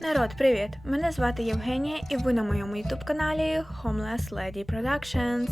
Народ, привіт! Мене звати Євгенія, і ви на моєму ютуб-каналі Homeless Lady Productions.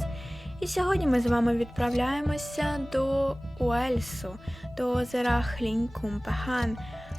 І сьогодні ми з вами відправляємося до Уельсу, до озера Хлінькумпахан.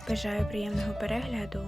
Бажаю приємного перегляду.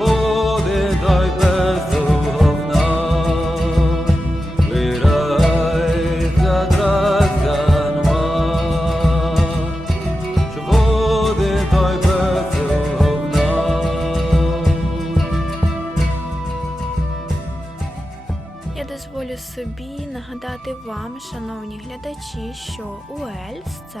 Собі нагадати вам, шановні глядачі, що Уельс це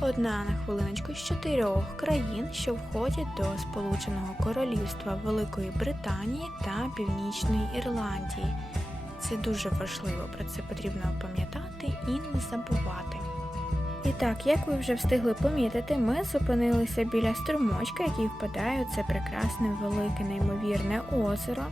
одна на хвилиночку з чотирьох країн, що входять до Сполученого Королівства Великої Британії та Північної Ірландії. Це дуже важливо, про це потрібно пам'ятати і не забувати. І так, як ви вже встигли помітити, ми зупинилися біля струмочка, який впадає у це прекрасне, велике, неймовірне озеро.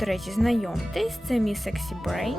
До речі, знайомтесь, це мій Sexy Brain.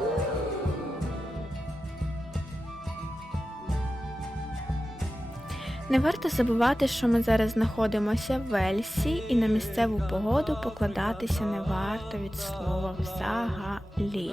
Не варто забувати, що ми зараз знаходимося в Вельсі, і на місцеву погоду покладатися не варто від слова взагалі.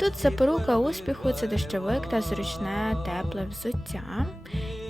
Тут запорука успіху це дощовик та зручне тепле взуття.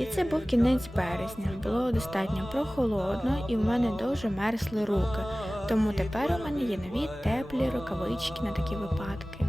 І це був кінець березня. Було достатньо прохолодно і в мене дуже мерзли руки. Тому тепер у мене є нові теплі рукавички на такі випадки.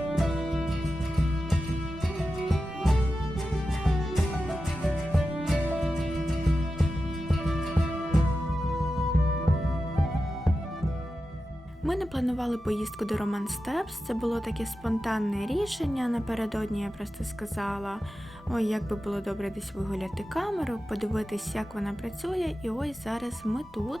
Планували поїздку до Роман Степс. Це було таке спонтанне рішення. Напередодні я просто сказала: ой, як би було добре десь вигуляти камеру, подивитись, як вона працює. І ось зараз ми тут.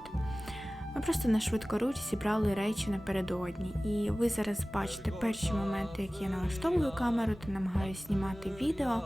Ми просто на швидкоруч зібрали речі напередодні. І ви зараз бачите перші моменти, як я налаштовую камеру та намагаюся знімати відео.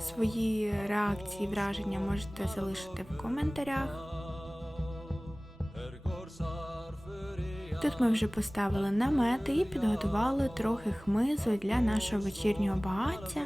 Свої реакції, враження можете залишити в коментарях. Тут ми вже поставили намети і підготували трохи хмизу для нашого вечірнього багаття.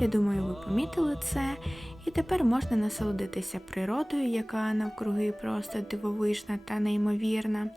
Я думаю, ви помітили це. І тепер можна насолодитися природою, яка навкруги просто дивовижна та неймовірна,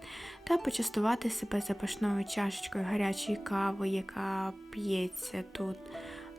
та почастувати себе запашною чашечкою гарячої кави, яка п'ється тут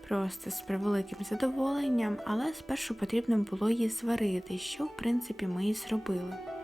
просто з превеликим задоволенням, але спершу потрібно було її зварити, що в принципі ми і зробили.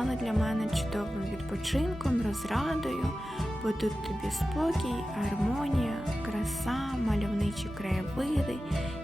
Стала для мене чудовим відпочинком, розрадою, бо тут тобі спокій, гармонія, краса, мальовничі краєвиди,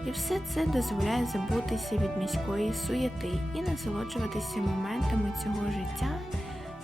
і все це дозволяє забутися від міської суєти і насолоджуватися моментами цього життя,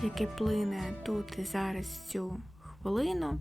яке плине тут і зараз цю хвилину,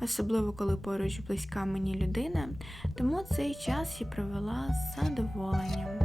особливо коли поруч близька мені людина, тому цей час я провела з задоволенням.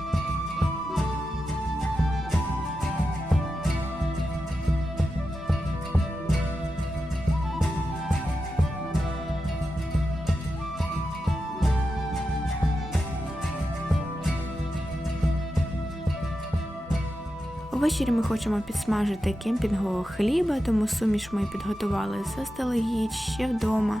Увечері ми хочемо підсмажити кемпінгового хліба, тому суміш ми підготували заздалегідь ще вдома,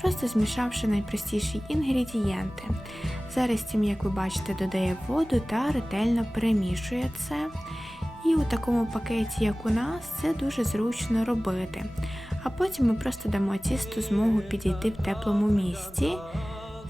просто змішавши найпростіші інгредієнти. Зараз тім, як ви бачите, додає воду та ретельно перемішує це. І у такому пакеті, як у нас, це дуже зручно робити. А потім ми просто дамо тісту змогу підійти в теплому місці.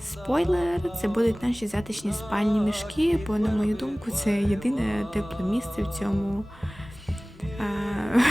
Спойлер, це будуть наші затишні спальні мішки, бо, на мою думку, це єдине тепле місце в цьому,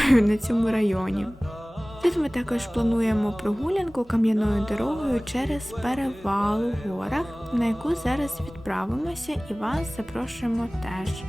е, на цьому районі. Тут ми також плануємо прогулянку кам'яною дорогою через перевал у горах, на яку зараз відправимося і вас запрошуємо теж.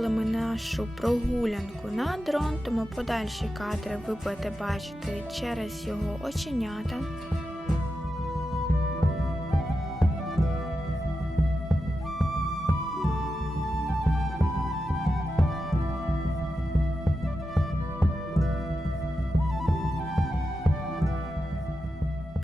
Фільмували ми нашу прогулянку на дрон, тому подальші кадри ви будете бачити через його оченята.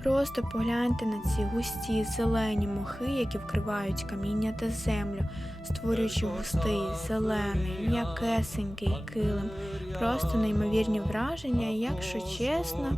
Просто погляньте на ці густі зелені мохи, які вкривають каміння та землю, створюючи густий, зелений, м'якесенький килим. Просто неймовірні враження. Якщо чесно,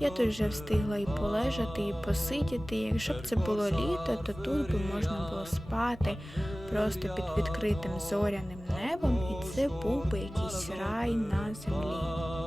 я тут вже встигла і полежати, і посидіти. Якщо б це було літо, то тут би можна було спати просто під відкритим зоряним небом, і це був би якийсь рай на землі.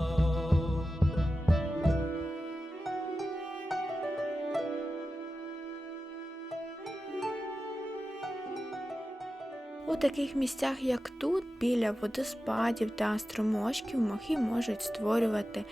У таких місцях, як тут, біля водоспадів та струмочків, мохи можуть створювати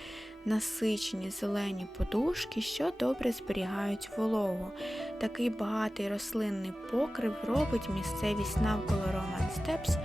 насичені зелені подушки, що добре зберігають вологу. Такий багатий рослинний покрив робить місцевість навколо Роман Степс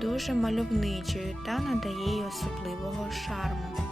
дуже мальовничою та надає їй особливого шарму.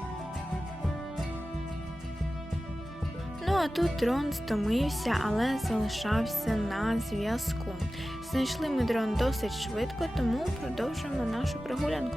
Ну а тут дрон стомився, але залишався на зв'язку. Знайшли ми дрон досить швидко, тому продовжуємо нашу прогулянку.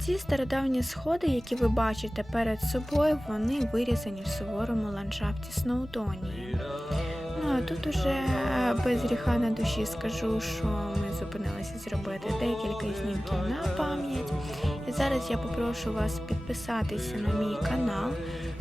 Ці стародавні сходи, які ви бачите перед собою, вони вирізані в суворому ландшафті Сноутонії. Тут уже без гріха на душі скажу, що ми зупинилися зробити декілька знімків на пам'ять. І зараз я попрошу вас підписатися на мій канал,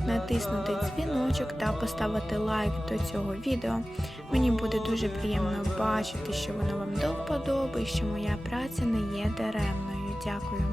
натиснути дзвіночок та поставити лайк до цього відео. Мені буде дуже приємно бачити, що воно вам до вподоби що моя праця не є даремною. Дякую.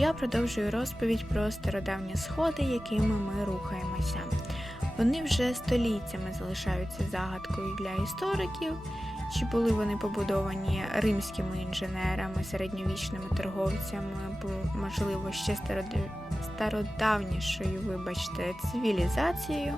Я продовжую розповідь про стародавні сходи, якими ми рухаємося. Вони вже століттями залишаються загадкою для істориків, чи були вони побудовані римськими інженерами, середньовічними торговцями, можливо, ще найстародавнішою, вибачте, цивілізацією.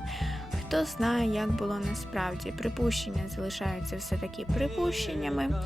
Хто знає, як було насправді. Припущення залишаються все таки припущеннями.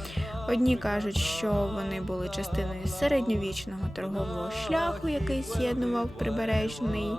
Одні кажуть, що вони були частиною середньовічного торгового шляху, який з'єднував прибережний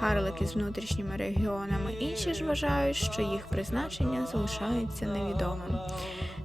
Харлик із внутрішніми регіонами. Інші ж вважають, що їх призначення залишається невідомим.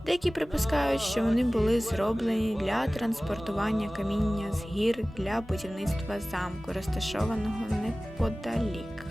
Деякі припускають, що вони були зроблені для транспортування каміння з гір для будівництва замку, розташованого неподалік.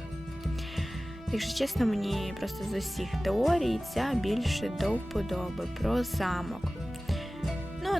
Якщо чесно, мені просто з усіх теорій ця більше до вподоби про замок.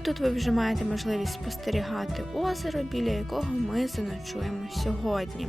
Тут ви вже маєте можливість спостерігати озеро, біля якого ми заночуємо сьогодні.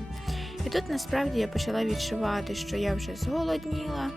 І тут насправді я почала відчувати, що я вже зголодніла,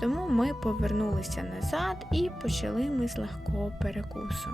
тому ми повернулися назад і почали ми з легкого перекусу.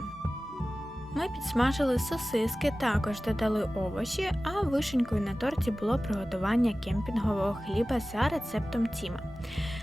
Ми підсмажили сосиски, також додали овочі, а вишенькою на торті було приготування кемпінгового хліба за рецептом Тіма.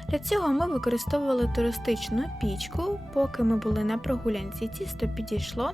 Для цього ми використовували туристичну пічку, поки ми були на прогулянці, тісто підійшло,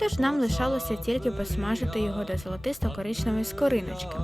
тож нам лишалося тільки посмажити його до золотисто-коричневої скориночки.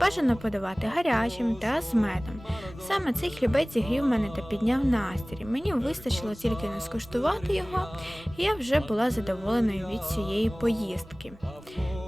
Бажано подавати гарячим та з медом. Саме цей хлібець зігрів мене та підняв настрій. Мені вистачило тільки не скуштувати його, і я вже була задоволеною від цієї поїздки.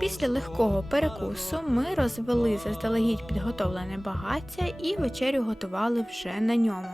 Після легкого перекусу ми розвели заздалегідь підготовлене багаття і вечерю готували вже на ньому.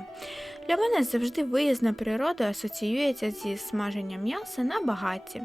Для мене завжди виїзна природа асоціюється зі смаженням м'яса на багатті,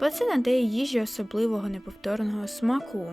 бо це надає їжі особливого неповторного смаку.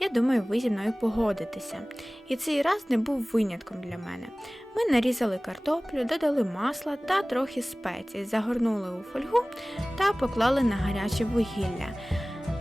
Я думаю, ви зі мною погодитеся. І цей раз не був винятком для мене. Ми нарізали картоплю, додали масла та трохи спецій, загорнули у фольгу та поклали на гаряче вугілля.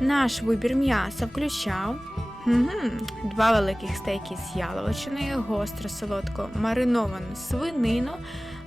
Наш вибір м'яса включав Угу. Два великих стейки з яловичиною, гостро солодко мариновану свинину,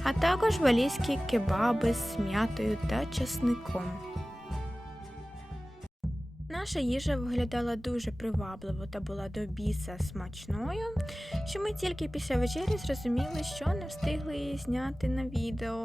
а також валійські кебаби з м'ятою та часником. Наша їжа виглядала дуже привабливо та була до біса смачною, що ми тільки після вечері зрозуміли, що не встигли її зняти на відео,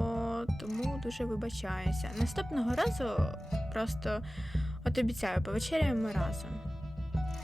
тому дуже вибачаюся. Наступного разу просто от обіцяю, повечеряємо разом.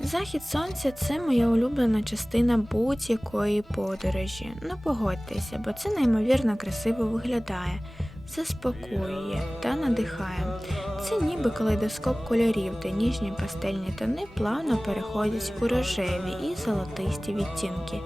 Захід сонця це моя улюблена частина будь-якої подорожі. Ну погодьтеся, бо це неймовірно красиво виглядає, заспокоює та надихає. Це ніби калейдоскоп кольорів, де ніжні пастельні тони плавно переходять у рожеві і золотисті відтінки,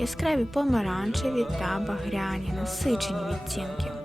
яскраві помаранчеві та багряні, насичені відтінки.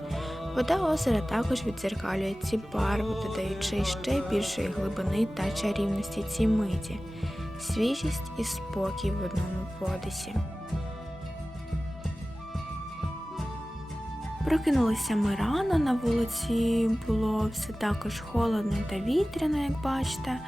Вода озера також відзеркалює ці барви, додаючи ще більшої глибини та чарівності цій миті, свіжість і спокій в одному подисі. Прокинулися ми рано, на вулиці було все також холодно та вітряно, як бачите,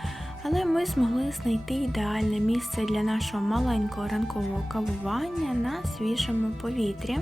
але ми змогли знайти ідеальне місце для нашого маленького ранкового кавування на свіжому повітрі.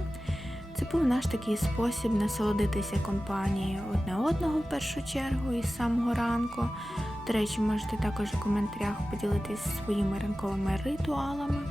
Це був наш такий спосіб насолодитися компанією одне одного в першу чергу із самого ранку. До речі, можете також у коментарях поділитися своїми ранковими ритуалами.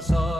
sorry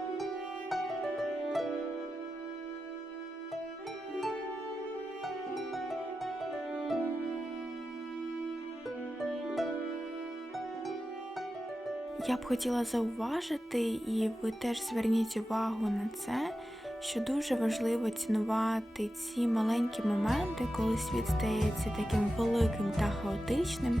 Я б хотіла зауважити, і ви теж зверніть увагу на це, що дуже важливо цінувати ці маленькі моменти, коли світ стається таким великим та хаотичним,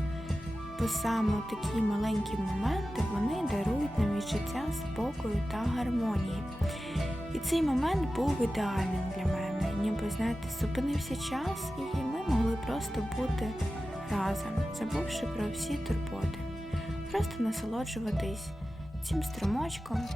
бо саме такі маленькі моменти вони дарують нам відчуття спокою та гармонії. І цей момент був ідеальним для мене, ніби знаєте, зупинився час, і ми могли просто бути разом, забувши про всі турботи, просто насолоджуватись цим струмочком,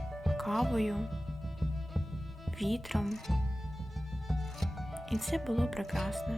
кавою, вітром. І це було прекрасно.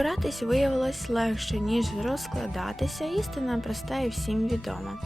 Збиратись виявилось легше, ніж розкладатися, істина проста і всім відома.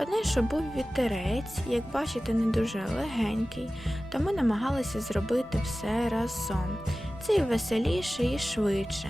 Одне, що був вітерець, як бачите, не дуже легенький, то ми намагалися зробити все разом. Це і веселіше, і швидше.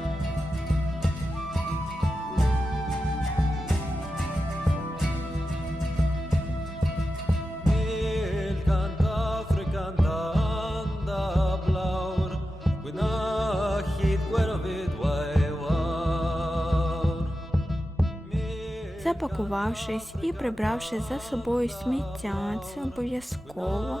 Запакувавшись і прибравши за собою сміття, це обов'язково,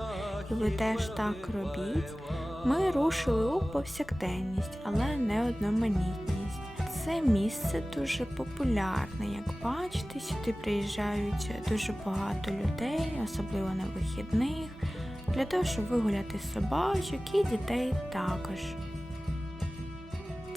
і ви теж так робіть. Ми рушили у повсякденність, але не одноманітність. Це місце дуже популярне, як бачите, сюди приїжджають дуже багато людей, особливо на вихідних, для того, щоб вигуляти собачок і дітей також.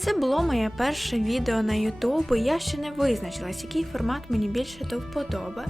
Це було моє перше відео на YouTube, і я ще не визначилась, який формат мені більше до вподоби.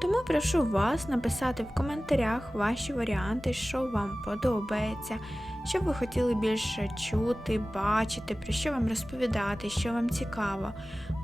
Тому прошу вас написати в коментарях ваші варіанти, що вам подобається, що ви хотіли більше чути, бачити, про що вам розповідати, що вам цікаво.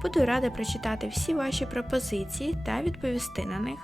Буду рада прочитати всі ваші пропозиції та відповісти на них.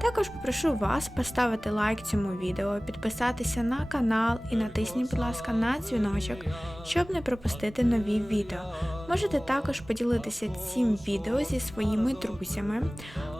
Також попрошу вас поставити лайк цьому відео, підписатися на канал і натисніть, будь ласка, на дзвіночок, щоб не пропустити нові відео. Можете також поділитися цим відео зі своїми друзями.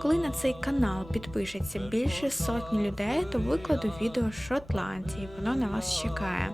Коли на цей канал підпишеться більше сотні людей, то викладу відео з Шотландії. Воно на вас чекає.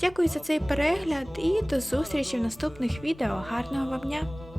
Дякую за цей перегляд і до зустрічі в наступних відео. Гарного вам дня!